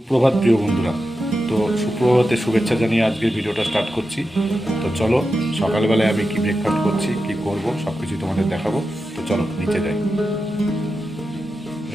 সুপ্রভাত, প্রিয় বন্ধুরা। তো সুপ্রভাতে শুভেচ্ছা জানিয়ে আজকের ভিডিওটা স্টার্ট করছি। তো চলো, সকালবেলায় আমি কি ব্রেকফাস্ট করছি, কি করব সব কিছু তোমাদের দেখাবো। তো চলো, নিচে যাই।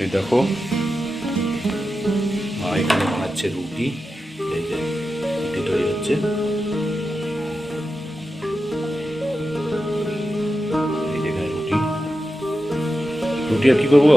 এই দেখো এখানে বানাচ্ছে রুটি। এই যে, রুটি তৈরি হচ্ছে। রুটি। রুটি আর কি করব?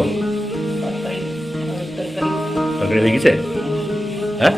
তরকারি। হয়ে হ্যাঁ?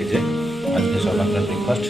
এই যে আজকে সকালকার ব্রেকফাস্ট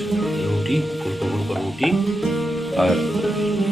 রুটি ফুলকো ফুলকো রুটি আর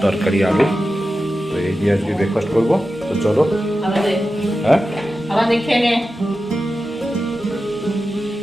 তরকারি আলু। তো এই দিয়ে আজকে ব্রেকফাস্ট করব। তো চলো। হ্যাঁ?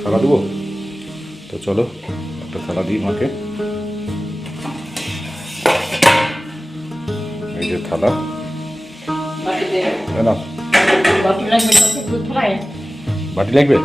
থালা দেবো? তো চলো একটা থালা দিই মাকে। এই যে থালা না বাটি লাগবে?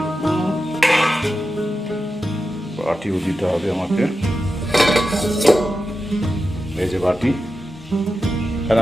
বাটিও দিতে হবে আমাকে। এই যে বাটি। কেন?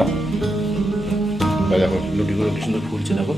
দেখো রুটিগুলো কি সুন্দর ফুলছে দেখো।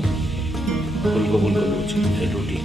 ফুলকো ফুলকো লুচি এই রুটি।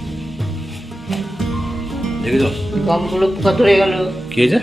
দেখেছ? গমগুলো পোকা ধরে গেল। কি হয়েছে?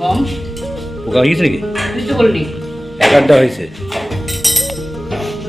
গম? পোকা হয়ে গেছে নাকি? তুই তো বললি। এক আড্ডা হয়েছে।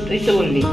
তুই তো বললি।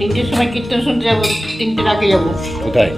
তিনটের সময় কীর্তন শুনতে যাব তিনটের আগে যাব। কোথায়?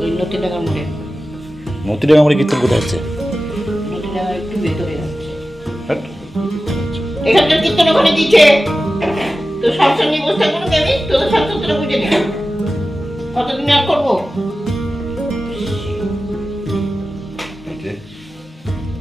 ওই টাকার মোড়ে মতিরাম আমার কীর্তন কোথায় হচ্ছে? টাকা একটু ভেতরে যাচ্ছে। এখানকার কীর্তন ওখানে দিচ্ছে তো সবসঙ্গে বসে থাকব না আমি? তোদের সবসঙ্গে বুঝে নে কতদিন আর করব।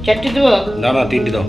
চারটে দেবো? না না তিনটি দাও।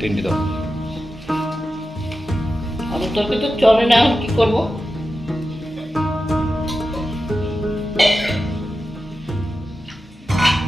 তিনটি দাও। আমার তরকারি তো চলে না এখন কি করব?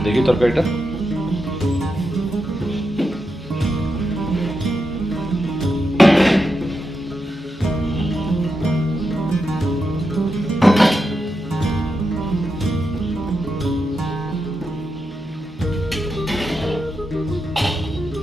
দেখি তরকারিটা।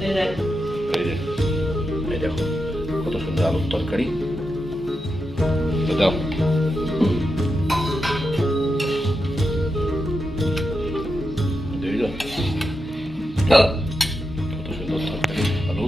এই তরকারি। দাও? কত সুন্দর তরকারি। আলু।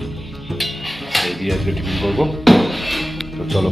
এই দিয়ে আজকে টিফিন করব। তো চলো।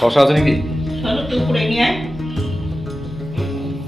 শশা আছে নাকি? উপরে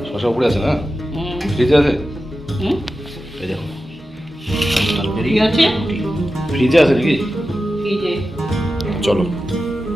শশা উপরে আছে না? ফ্রিজে আছে? এই দেখো। ফ্রিজে আছে নাকি? যে চলো,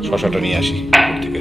শশাটা নিয়ে আসি থেকে।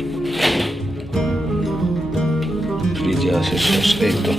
ফ্রিজে শশা, এই তো।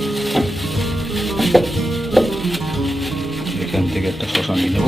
এখান থেকে একটা শশা নিয়ে নেব।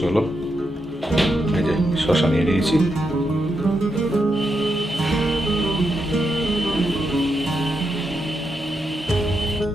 চলো, এই যে শশা নিয়ে নিয়েছি।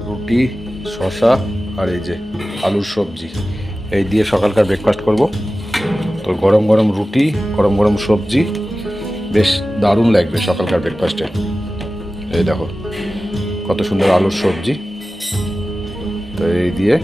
রুটি, শশা আর এই যে আলুর সবজি। এই দিয়ে সকালকার ব্রেকফাস্ট করব। তো গরম গরম রুটি, গরম গরম সবজি। বেশ দারুণ লাগবে সকালকার ব্রেকফাস্টে এই দেখো, কত সুন্দর আলুর সবজি। তো এই দিয়ে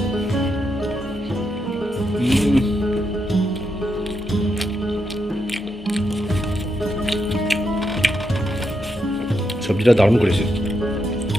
সবজিটা দারুণ করেছে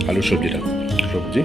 আলুর সবজিটা। সবজি।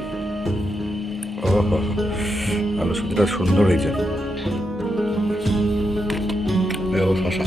আলু সবজিটা সুন্দর হয়েছে শশা।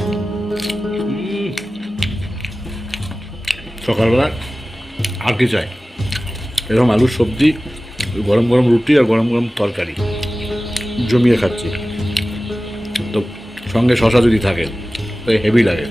সকালবেলা আর কি চাই এরকম আলুর সবজি, গরম গরম রুটি আর গরম গরম তরকারি জমিয়ে খাচ্ছি। তো সঙ্গে শশা যদি থাকে, তো হেভি লাগে।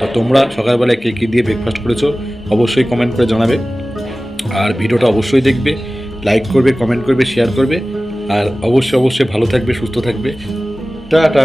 তো তোমরা সকালবেলায় কে কী দিয়ে ব্রেকফাস্ট করেছ, অবশ্যই কমেন্ট করে জানাবে। আর ভিডিওটা অবশ্যই দেখবে। লাইক করবে কমেন্ট করবে শেয়ার করবে। আর অবশ্যই অবশ্যই ভালো থাকবে সুস্থ থাকবে। টাটা।